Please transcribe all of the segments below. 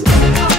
Yes.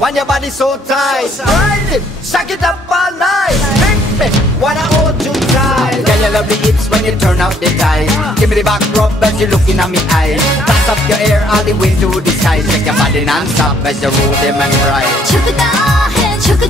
When your body so tight Grind it, suck it up all night. Make me wanna hold you tight. Girl, you love the hips when you turn out the ties uh. Give me the back rub as you looking at me eyes. Toss up your hair all the way to the sky. Take your body non-stop as you roll them and ride. Chuka hai, chuka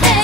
hey.